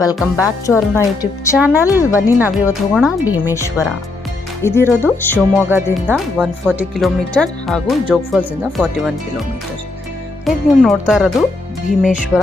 Welcome back to Aruna YouTube channel ಬನ್ನಿ ನಾವಿವತ್ತು ಹೋಗೋಣ ಭೀಮೇಶ್ವರ. ಇದಿರೋದು ಶಿವಮೊಗ್ಗದಿಂದ ಒನ್ ಫೋರ್ಟಿ ಕಿಲೋಮೀಟರ್ ಹಾಗೂ ಜೋಗ್ ಫಾಲ್ಸಿಂದ ಫಾರ್ಟಿ ಒನ್ ಕಿಲೋಮೀಟರ್ ಈಗ ನೀವು ನೋಡ್ತಾ ಇರೋದು ಭೀಮೇಶ್ವರ?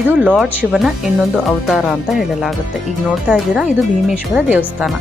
ಇದು ಲಾರ್ಡ್ ಶಿವನ ಇನ್ನೊಂದು ಅವತಾರ ಅಂತ ಹೇಳಲಾಗುತ್ತೆ. ಈಗ ನೋಡ್ತಾ ಇದ್ದೀರಾ? ಇದು ಭೀಮೇಶ್ವರ ದೇವಸ್ಥಾನ.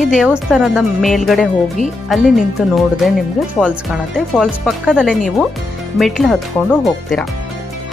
ಈ ದೇವಸ್ಥಾನದ ಮೇಲ್ಗಡೆ ಹೋಗಿ ಅಲ್ಲಿ ನಿಂತು ನೋಡಿದ್ರೆ ನಿಮಗೆ ಫಾಲ್ಸ್ ಕಾಣುತ್ತೆ. ಫಾಲ್ಸ್ ಪಕ್ಕದಲ್ಲೇ ನೀವು ಮೆಟ್ಲು ಹತ್ಕೊಂಡು ಹೋಗ್ತೀರಾ.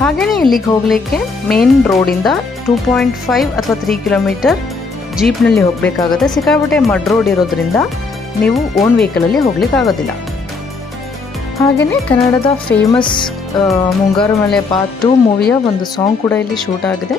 ಹಾಗೆಯೇ ಇಲ್ಲಿಗೆ ಹೋಗಲಿಕ್ಕೆ ಮೇನ್ ರೋಡಿಂದ ಟೂ ಪಾಯಿಂಟ್ ಫೈವ್ ಅಥವಾ ತ್ರೀ ಕಿಲೋಮೀಟರ್ ಜೀಪ್ನಲ್ಲಿ ಹೋಗಬೇಕಾಗುತ್ತೆ. ಸಿಕ್ಕಾಪಟ್ಟೆ ಮಡ್ ರೋಡ್ ಇರೋದ್ರಿಂದ ನೀವು ಓನ್ ವೆಹಿಕಲಲ್ಲಿ ಹೋಗ್ಲಿಕ್ಕಾಗೋದಿಲ್ಲ. ಹಾಗೆಯೇ ಕನ್ನಡದ ಫೇಮಸ್ ಮುಂಗಾರು ಮಳೆ ಪಾರ್ಟ್ ಟು ಮೂವಿಯ ಒಂದು ಸಾಂಗ್ ಕೂಡ ಇಲ್ಲಿ ಶೂಟ್ ಆಗಿದೆ.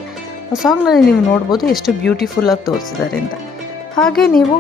ಆ ಸಾಂಗ್ನಲ್ಲಿ ನೀವು ನೋಡ್ಬೋದು ಎಷ್ಟು ಬ್ಯೂಟಿಫುಲ್ ಆಗಿ ತೋರಿಸಿದ್ದಾರೆ ಅಂತ. ಹಾಗೆ ನೀವು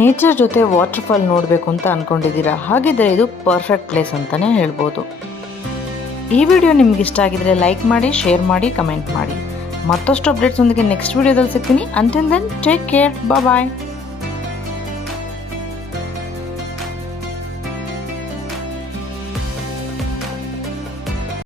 ನೇಚರ್ ಜೊತೆ ವಾಟರ್ಫಾಲ್ ನೋಡಬೇಕು ಅಂತ ಅಂದ್ಕೊಂಡಿದ್ದೀರಾ ಹಾಗಿದ್ರೆ ಇದು ಪರ್ಫೆಕ್ಟ್ ಪ್ಲೇಸ್ ಅಂತಲೇ ಹೇಳ್ಬೋದು. ಈ ವಿಡಿಯೋ ನಿಮ್ಗೆ ಇಷ್ಟ ಆಗಿದ್ರೆ ಲೈಕ್ ಮಾಡಿ ಶೇರ್ ಮಾಡಿ ಕಮೆಂಟ್ ಮಾಡಿ. ಮತ್ತಷ್ಟು ಅಪ್ಡೇಟ್ಸ್ ಒಂದಿಗೆ ನೆಕ್ಸ್ಟ್ ವಿಡಿಯೋದಲ್ಲಿ ಸಿಗ್ತೀನಿ. Until then take care bye